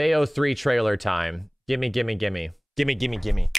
Bayo 3 trailer time. Gimme, gimme, gimme. Gimme, gimme, gimme.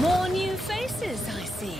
More new faces, I see.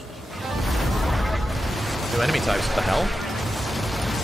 New enemy types, what the hell?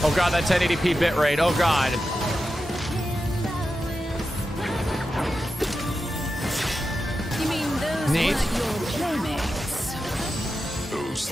Oh god, that 1080p bitrate. Oh god. You mean those Neat.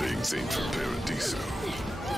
Weren't your playmates? Those things ain't from Paradiso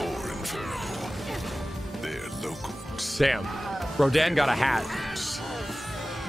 or Inferno. They're locals. Damn. Rodin got a hat.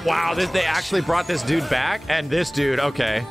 Wow, this, they actually brought this dude back? And this dude, okay.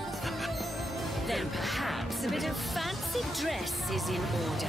Then perhaps a bit of fancy dress is in order.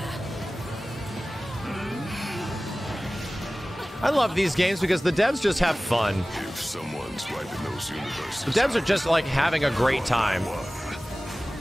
I love these games because the devs just have fun. If someone's wiping those universes, The devs are just like having a great time.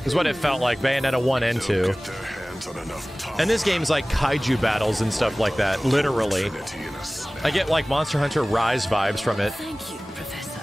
Is what it felt like Bayonetta 1 and 2. get their hands on enough power. And this game's like kaiju battles and stuff like that, literally. Trinity in a snap. I get like Monster Hunter Rise vibes from it. Thank you, Professor.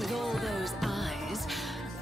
With all those eyes,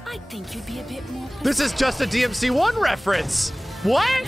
I think you'd be a bit more. This is just a DMC1 reference! What?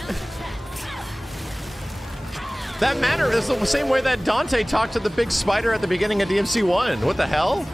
That manner is the same way that Dante talked to the big spider at the beginning of DMC1. What the hell?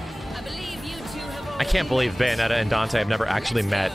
I can't believe Bayonetta and Dante have never actually met,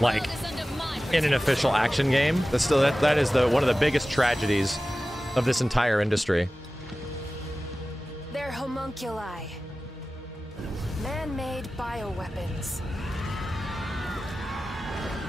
like, world is under my in an official action game. That's still that, that is the one of the biggest tragedies of this entire industry. They're homunculi. Man-made bioweapons.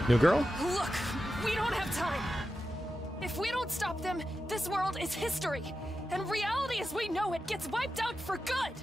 New girl? Look, we don't have time. If we don't stop them, this world is history. And reality as we know it gets wiped out for good.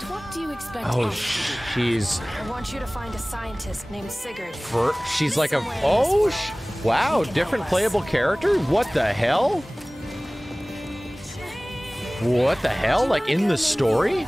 And what do you expect? Oh, us she's I want you to find a scientist named Sigurd. ver- she's like a oh sh- wow, different playable character. What the hell? What the hell? Like in the story?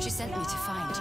She sent me to find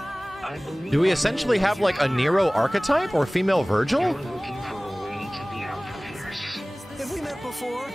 you. Do we essentially have like a Nero archetype or female Virgil? looking for a way to the Alphaverse. Have we met before?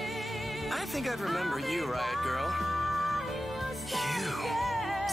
I think I'd remember you, Riot Girl. You.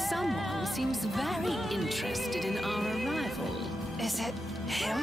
Someone seems very interested in our arrival. Is it him?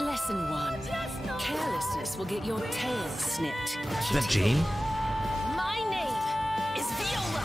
Lesson one. Carelessness will get your tail snipped. Is that Jean? My name is Viola.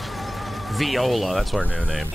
Viola, that's her new name.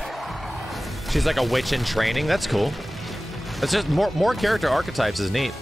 She's like a witch in training. That's cool. It's just more more character archetypes is neat.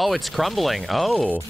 Oh, it's crumbling. Oh.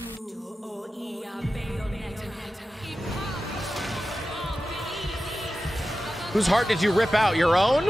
Whose heart did you rip out? Your own?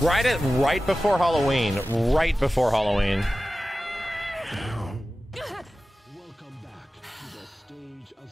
Right at right before Halloween. Right before Halloween.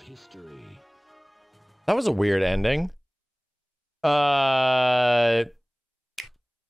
History. That was a weird ending. Uh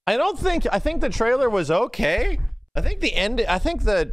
I don't think I think the trailer was okay. I think the end I think the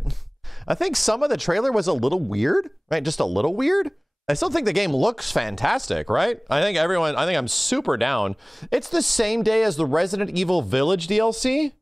I think some of the trailer was a little weird, right? Just a little weird. I still think the game looks fantastic, right? I think everyone I think I'm super down. It's the same day as the Resident Evil Village DLC.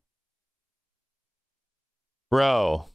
Bro.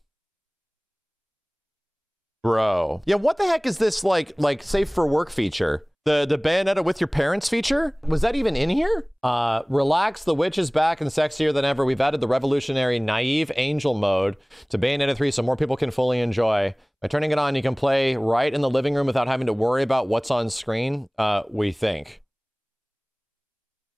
Bro. Yeah, what the heck is this like like safe for work feature? The the Bayonetta with your parents feature? Was that even in here? Uh relax, the witch is back and sexier than ever. We've added the revolutionary naive angel mode to Bayonetta 3 so more people can fully enjoy. By turning it on, you can play right in the living room without having to worry about what's on screen, uh, we think.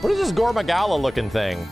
What is this Gore Magala looking thing?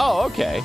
Oh, okay.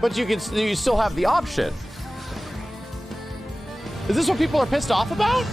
But you can you still have the option. Is this what people are pissed off about?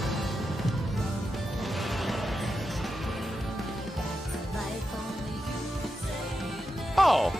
Oh.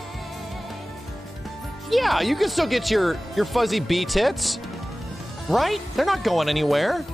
Yeah, you can still get your your fuzzy bee tits. Right? They're not going anywhere.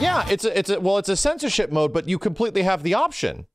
Yeah, it's a, it's a well, it's a censorship mode, but you completely have the option.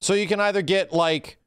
So you can either get like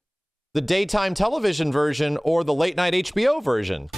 the daytime television version or the late night HBO version.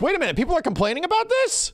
Wait a minute, people are complaining about this?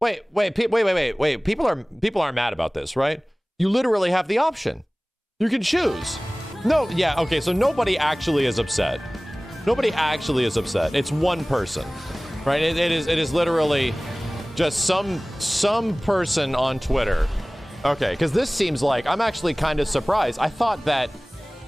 Wait, wait, wait, wait, wait, wait. People are people are mad about this, right? You literally have the option. You can choose. No, yeah, okay, so nobody actually is upset. Nobody actually is upset. It's one person, right? It, it is it is literally just some some person on Twitter. Okay, because this seems like I'm actually kind of surprised. I thought that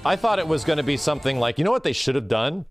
I thought it was going to be something like you know what they should have done.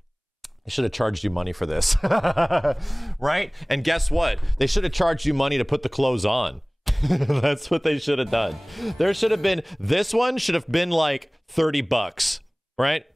They should have charged you money for this, right? And guess what? They should have charged you money to put the clothes on. That's what they should have done. There should have been this one should have been like 30 bucks, right?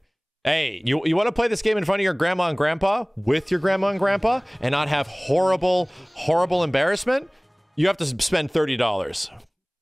Hey, you, you want to play this game in front of your grandma and grandpa with your grandma and grandpa and not have horrible, horrible embarrassment? You have to spend $30.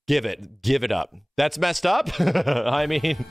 Give it, give it up. That's messed up. I mean,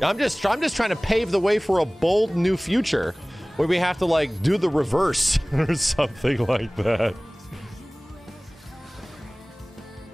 I'm just I'm just trying to pave the way for a bold new future where we have to like do the reverse or something like that.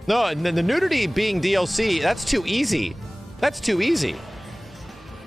No, and then the nudity being DLC, that's too easy. That's too easy.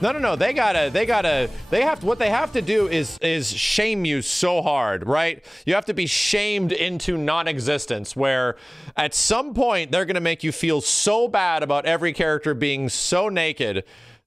No, no, no. They gotta, they gotta, they have to, what they have to do is, is shame you so hard, right? You have to be shamed into non-existence where at some point they're gonna make you feel so bad about every character being so naked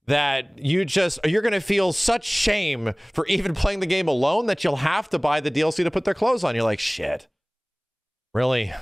that you just, you're gonna feel such shame for even playing the game alone that you'll have to buy the DLC to put their clothes on. You're like, shit. Really?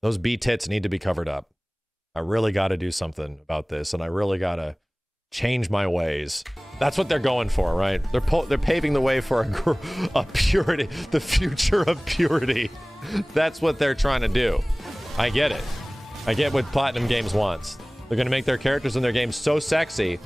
Those B tits need to be covered up. I really gotta do something about this and I really gotta change my ways. That's what they're going for, right? They're po- they're paving the way for a, gr- a purity, the future of purity. That's what they're trying to do. I get it. I get what Platinum Games wants. They're going to make their characters in their games so sexy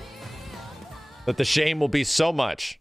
that the shame will be so much.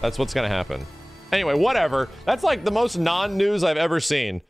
That's what's going to happen. Anyway, whatever. That's like the most non-news I've ever seen.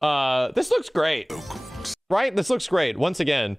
Uh, this looks great. Right? This looks great. Once again,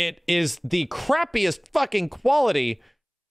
it is the crappiest fucking quality.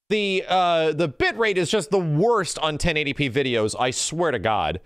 The uh the bitrate is just the worst on 1080p videos, I swear to God.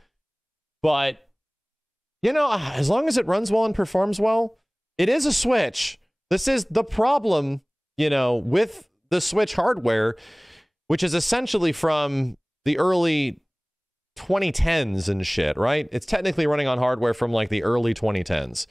But you know, as long as it runs well and performs well, it is a Switch. This is the problem, you know, with the Switch hardware, which is essentially from the early 2010s and shit, right? It's technically running on hardware from like the early 2010s.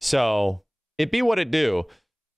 So, it be what it do.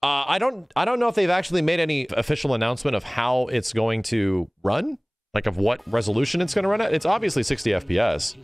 Uh, I don't I don't know if they've actually made any official announcement of how it's going to run, like of what resolution it's going to run at. It's obviously 60 FPS,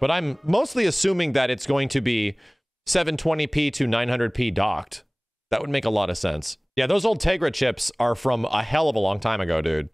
but I'm mostly assuming that it's going to be 720p to 900p docked. That would make a lot of sense. Yeah, those old Tegra chips are from a hell of a long time ago, dude.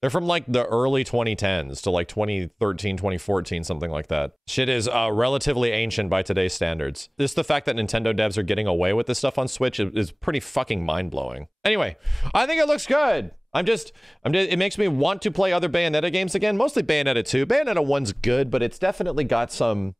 They're from like the early 2010s to like 2013, 2014, something like that. Shit is uh, relatively ancient by today's standards. Just the fact that Nintendo devs are getting away with this stuff on Switch is, is pretty fucking mind blowing. Anyway, I think it looks good. I'm just, I'm just, it makes me want to play other Bayonetta games again, mostly Bayonetta 2. Bayonetta 1's good, but it's definitely got some,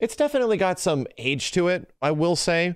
it's definitely got some age to it, I will say.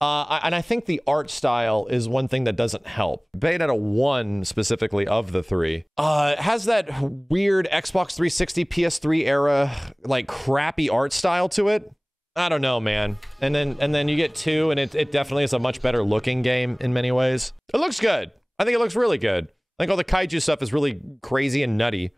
Uh, and I think the art style is one thing that doesn't help. Bayonetta 1 specifically of the three uh, has that weird Xbox 360 PS3 era like crappy art style to it. I don't know, man. And then and then you get two, and it, it definitely is a much better looking game in many ways. It looks good. I think it looks really good. I think all the kaiju stuff is really crazy and nutty.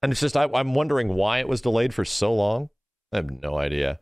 And it's just I, I'm wondering why it was delayed for so long. I have no idea.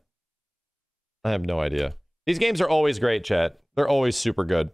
I have no idea. These games are always great, chat. They're always super good.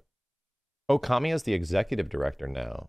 Okami is the executive director now.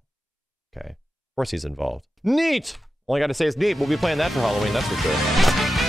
Okay. Of course he's involved. Neat! All I gotta say is neat. We'll be playing that for Halloween, that's for sure.